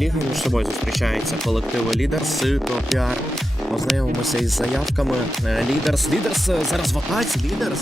ліги між собою зустрічаються колективи Лідерс і Топіар. Ознайомимося із заявками. Лідерс. Лідерс зараз в атаці. Лідерс.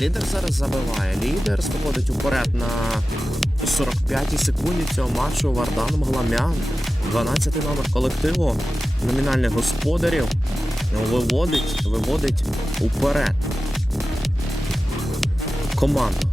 Лідерс зараз забиває. Лідерс виходить уперед на 45-й секунді цього матчу. Вардан Мгламян. 12-й номер колективу. Номінальних господарів. Виводить, виводить уперед. Команду.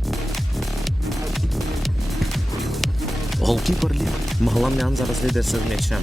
Голкіпер Лі. Мгламян зараз лідер з м'ячем.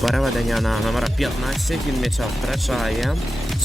Переведення на номера 15. Він м'яча втрачає.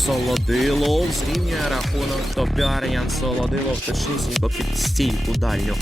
Солодилов зрівнює рахунок. топіар'ян, Солодилов точнісінько під стійку дальню.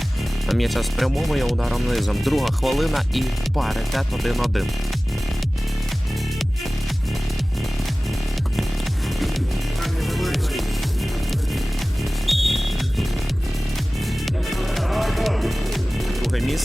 М'яча спрямовує ударом низом. Друга хвилина і паритет 1-1.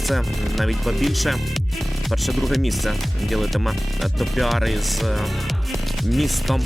Місце, навіть побільше. Перше друге місце ділитиме е, топіар із е, містом.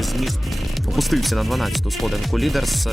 Із міст опустився на 12-ту сходинку лідерс. е,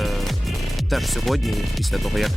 Теж сьогодні, після того як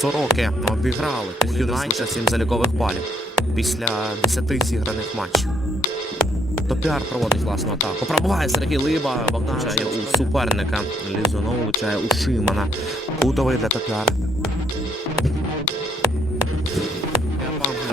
сороки обіграли Юнайтед 7 залікових балів після 10 зіграних матчів. Топіар проводить власну атаку. Пробуває Сергій Либа, влучає у суперника. Лізунов влучає у Шимана. Кутовий для Топіара.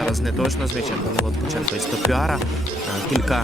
Зараз не точно з м'ячем Данило із Топіара. Е, Кілька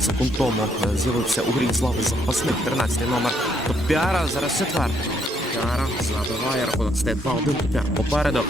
секунд тому е, з'явився у грі слави запасник 13 номер Топіара. Зараз четвертий. Топіара забиває рахунок стає 2-1 Топіар попереду.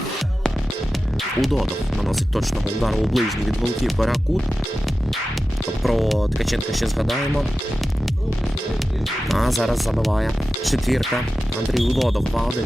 Удодов наносить точного удару у ближній від голкіпера Кут. Про Ткаченка ще згадаємо. А зараз забиває четвірка. Андрій Удодов 2-1.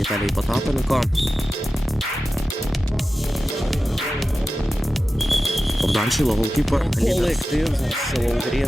Віталій Потапенко. Богдан Шило, голкіпер. Колектив зараз у грі.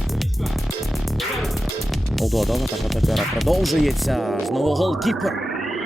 Удодова так тепер продовжується. Знову голкіпер.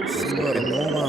Смирнова.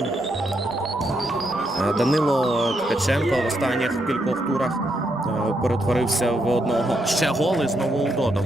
Е, Данило Ткаченко в останніх кількох турах е, перетворився в одного. Ще гол і знову Удодов.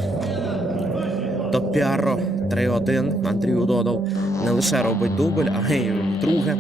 Топіаро 3-1. Андрій Удодов не лише робить дубль, а й друге.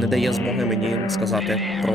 Не дає змоги мені сказати про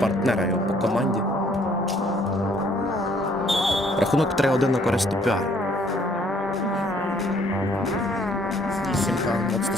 партнера його по команді. Рахунок 3-1 на користь Топіаро.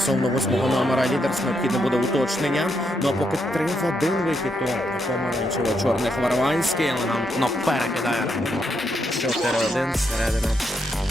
Стосовно восьмого номера лідерс необхідно буде уточнення. Ну а поки 3 в 1 вихід у помаранчево-чорних Варванський, але нам ну, перекидає рахунок. 4-1 середина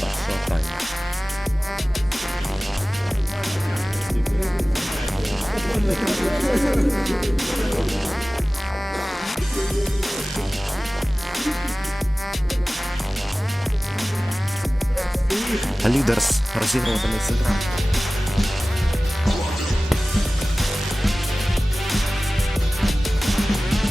першого. Лідерс розігруватиме.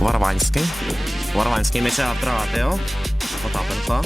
Варванський. Варванський м'яча втратив. Потапенко.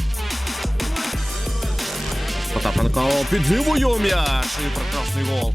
Потапенко підвівує м'яч. І прекрасний гол.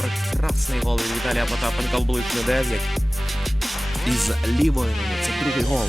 Прекрасний гол від Віталія Потапенка в ближню 9. Із лівої. Це другий гол.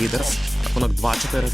Лідерс. Рахунок 2-4 з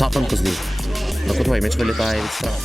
Сільцей. Потапенко. На кутовий м'яч вилітає від страви.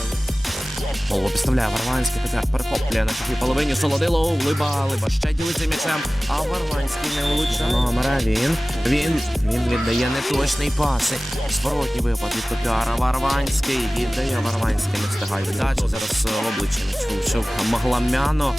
Голову підставляє Варванський, тепер перехоплює на чужій половині Солодило, Либа, Либа ще ділиться м'ячем, а Варванський не влучає. Номера він, він, він віддає неточний пас. Зворотній випад від Топіара Варванський, віддає Варванський, не встигає віддачу. Зараз е, обличчя влучив Магламяно.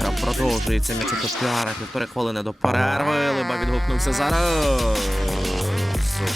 Гра продовжується м'яч у Топіара, півтори хвилини до перерви. Либа відгукнувся зараз.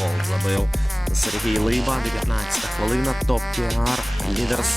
Гол забив Сергій Либа, 19 хвилина, топ-піар, лідерс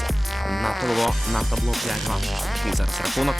на табло, на табло 5-2. Такий зараз рахунок.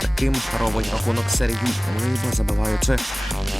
Таким робить рахунок Сергій Либа, забиваючи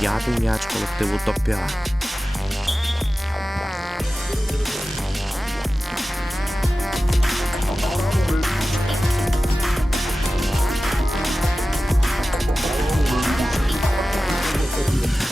п'ятий м'яч колективу топ-піар.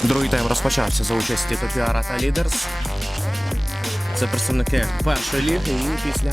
Другий тайм розпочався за участі Топіара та Лідерс. Це представники першої ліги і після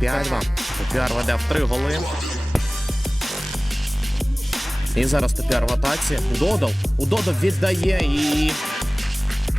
5-2. Топіар веде в три голи. І зараз Топіар в атаці. Удодов. Удодов віддає і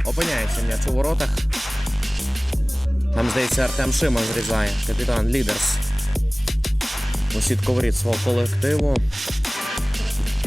опиняється м'яч у воротах. Там, здається, Артем Шиман зрізає. Капітан Лідерс. У сітку воріт свого колективу.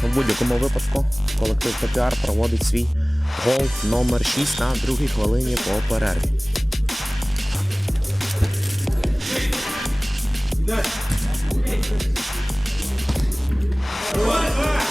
У будь-якому випадку колектив ТПР проводить свій гол номер 6 на другій хвилині по перерві.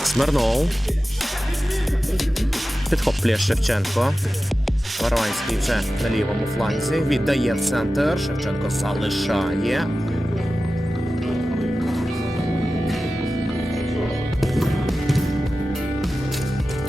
Смирнов. Підхоплює Шевченко. Варванський вже на лівому фланзі. Віддає в центр. Шевченко залишає.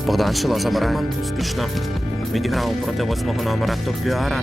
Богдан Шило забирає. Успішно відіграв проти восьмого номера Топіара.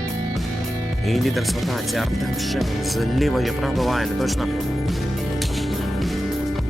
І лідер з ротації Артем Шимон з лівої пробиває не точно.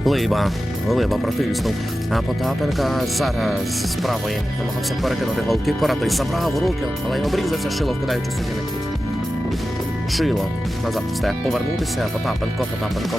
Либа. Либа протиснув. А Потапенка зараз з правої намагався перекинути голкіпера, той забрав руки, але й обрізався шило, вкидаючи собі на кіт. Шило назад встиг повернутися. Потапенко, Потапенко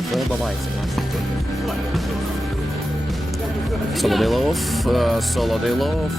побивається. Солодилов, е, Солодилов.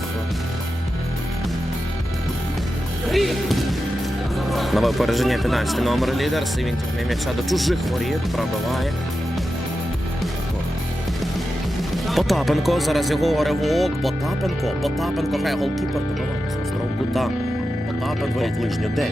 Нове опереження 15 номер лідерс, і він тягне м'яча до чужих воріт, пробиває. Потапенко, зараз його ривок. Потапенко, Потапенко грає голкіпер, добиває з острого кута. Потапенко ближньо 9.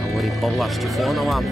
На воріт Павла Штіфонова.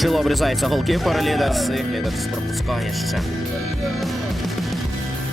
Шило обрізається голкіпер лідерс, і лідерс пропускає ще.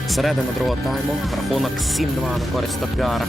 Середина другого тайму. Рахунок 7-2 на користь Топіара.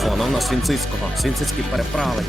Штіфонов на Свінцицького. Свінцицький переправить.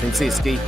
Свінцицький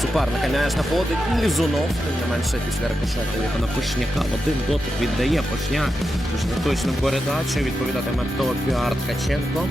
суперника м'яч знаходить. Лізунов, тим не менше після рикошету, яка на Пошняка. Один дотик віддає Пошняк. Дуже неточну передачу. Відповідатиме Топіар Ткаченко.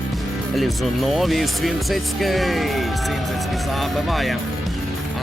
Лізунов і Свінцицький. Свінцицький забиває.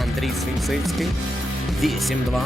Андрій Свінцицький. 8-2.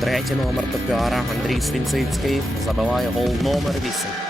Третій номер Топіара Андрій Свінцицький забиває гол номер 8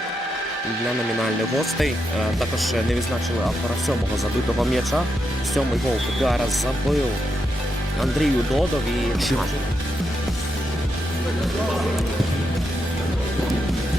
для номінальних гостей. Е, Також не відзначили автора сьомого забитого м'яча. Сьомий гол Купіара забив Андрію Додов і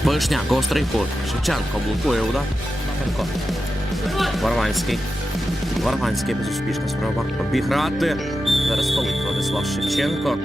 Вишняк, гострий кут. Шевченко блокує удар. Варванський. Варванський безуспішна спроба обіграти. Зараз столить Владислав Шевченко.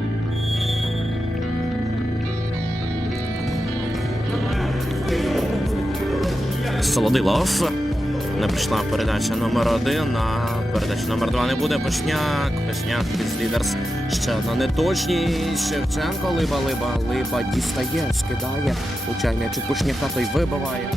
Солодилов. Не прийшла передача номер один, а передача номер два не буде. Пошняк. Пошняк без лідерс. Ще одна неточність. Шевченко либа, либа, либа дістає, скидає. Влучає м'яч у Пошняка, той вибиває.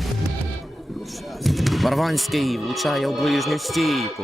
Варванський влучає у ближню стійку.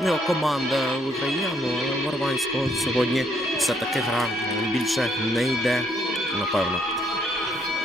Ну, його команда ну, але Варванського сьогодні все-таки гра більше не йде, напевно.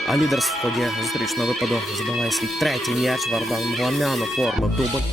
А лідер в ході зустрічного випаду збиває свій третій м'яч. Вардан Гламян оформив дубль.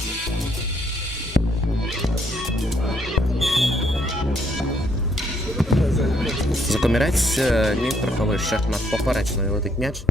Закомірець ні, трохи вище над поперечною летить м'яч.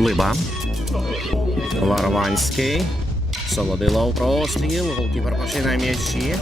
Либа. Варванський. Солодилов простріл, голкіпер починає м'ячі.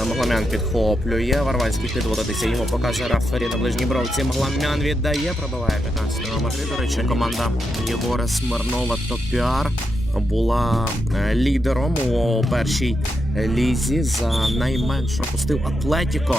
Е, Мгламян підхоплює. Варванський підводитися йому показує Рафері на ближній бровці. Мгламян віддає, пробиває 15 номер. До речі, команда Єгора Смирнова Топіар була е, лідером у першій лізі. За найменш пропустив Атлетіко.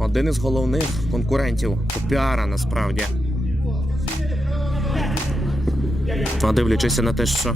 Один із головних конкурентів Топіара насправді. А дивлячись на те, що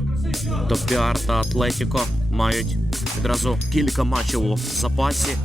Топіар та Атлетіко мають відразу кілька матчів у запасі.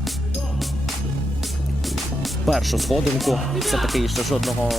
Першу сходинку все-таки ще жодного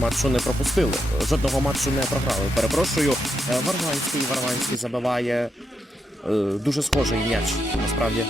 матчу не пропустили. Жодного матчу не програли. Перепрошую, Е, Варванський Варванський забиває е, дуже схожий м'яч. Насправді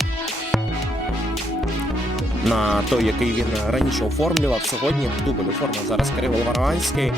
на той, який він раніше оформлював. Сьогодні дубль оформив зараз Кирило Варванський.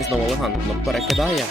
І знову елегантно перекидає.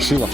Шило.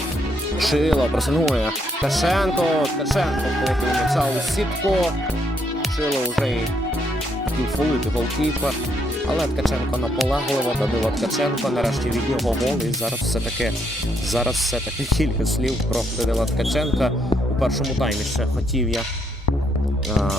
Шило просинує. Ткаченко вколотив м'яча у сітку. Шило вже хотів фолити голкіпер. Але Ткаченко наполегливо добив Ткаченко. Нарешті від нього гол. І зараз все-таки зараз все-таки кілька слів про Кирила Ткаченка. У першому таймі ще хотів я. А,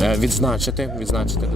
е, відзначити, відзначити.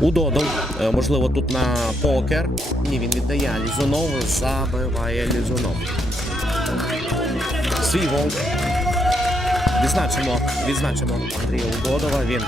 Удодов, е, можливо, тут на покер. Ні, він віддає Лізунову, забиває Лізунов. Свій гол. Відзначимо, відзначимо Андрія Удодова. Він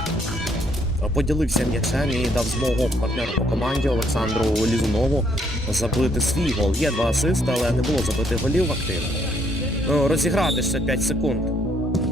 поділився м'ячем і дав змогу партнеру по команді Олександру Лізунову забити свій гол. Є два асисти, але не було забити голів активно. Ну, розіграти ще 5 секунд.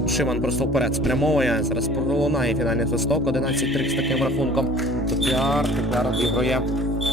Шиман просто вперед спрямовує. Зараз пролунає фінальний свисток. 11-3 з таким рахунком. Топіар, Топіар обігрує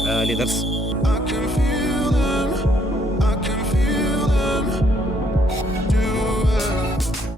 е, лідерс.